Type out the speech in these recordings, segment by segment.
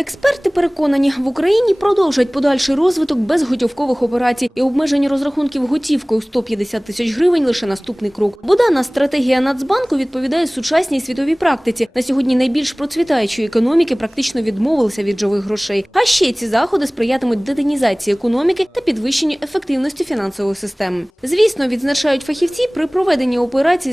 Експерти переконані, в Україні продовжать подальший розвиток безготівкових операцій і обмежені розрахунків готівкою 150 тисяч гривень лише наступний крок. Бо дана стратегія Нацбанку відповідає сучасній світовій практиці. На сьогодні найбільш процвітаючої економіки практично відмовилися від живих грошей. А ще ці заходи сприятимуть детинізації економіки та підвищенню ефективності фінансової системи. Звісно, відзначають фахівці, при проведенні операцій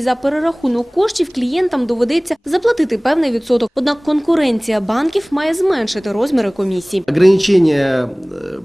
за перерахунок коштів клієнтам доведеться заплатити певний відсоток. Однак конкуренція банків має зменшити розміри комісій. Ограничение э,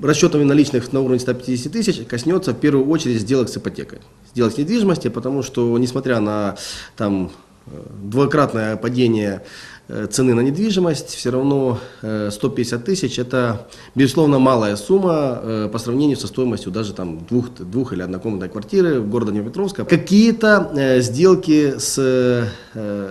расчетами наличных на уровне 150 тысяч коснется в первую очередь сделок с ипотекой, сделок с недвижимостью, потому что несмотря на там э, двукратное падение э, цены на недвижимость, все равно э, 150 тысяч это безусловно малая сумма э, по сравнению со стоимостью даже там двух, двух или однокомнатной квартиры в городе Днепропетровска. Какие-то э, сделки с э,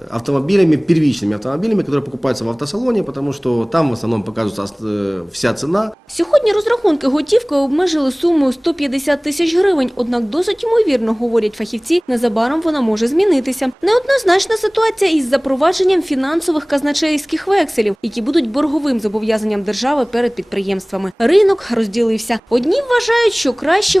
автомобилями, первичными автомобилями, которые покупаются в автосалоне, потому что там в основном показывается э, вся цена, Сьогодні розрахунки готівкою обмежили сумою 150 тисяч гривень, однак досить ймовірно, говорять фахівці, незабаром вона може змінитися. Неоднозначна ситуація із запровадженням фінансових казначейських векселів, які будуть борговим зобов'язанням держави перед підприємствами. Ринок розділився. Одні вважають, що краще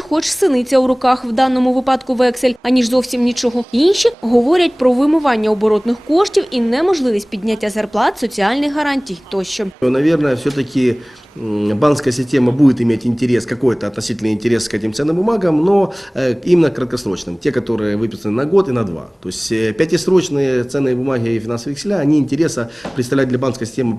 хоч синиця у руках в даному випадку вексель, аніж зовсім нічого. Інші говорять про вимивання оборотних коштів і неможливість підняття зарплат, соціальних гарантій тощо. Навірно, все-таки банковская система будет иметь интерес, какой-то относительный интерес к этим ценным бумагам, но э, именно краткосрочным, те, которые выписаны на год и на два. То есть э, пятисрочные ценные бумаги и финансовые векселя, они интереса представлять для банковской системы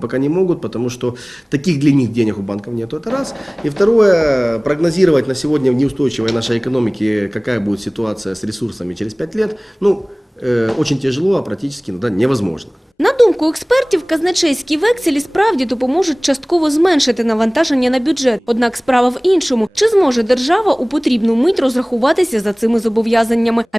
пока не могут, потому что таких для них денег у банков нет, это раз. И второе, прогнозировать на сегодня в неустойчивой нашей экономике, какая будет ситуация с ресурсами через пять лет, ну, э, очень тяжело, а практически иногда невозможно. На думку експертів, казначейські векселі справді допоможуть частково зменшити навантаження на бюджет. Однак справа в іншому, чи зможе держава у потрібну мить розрахуватися за цими зобов'язаннями, а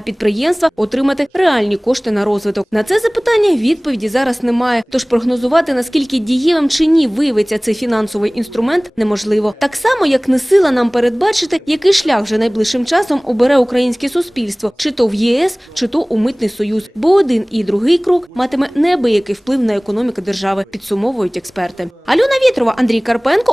підприємства отримати реальні кошти на розвиток. На це запитання відповіді зараз немає. Тож прогнозувати, наскільки дієвим чи ні виявиться цей фінансовий інструмент, неможливо. Так само, як не сила нам передбачити, який шлях вже найближчим часом обере українське суспільство, чи то в єС, чи то у митний союз. Бо один і другий крок матиме неабиякий вплив на економіку держави, підсумовують експерти. Альона Вітрова, Андрій Карпенко,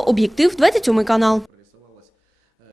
об'єктив 27 канал.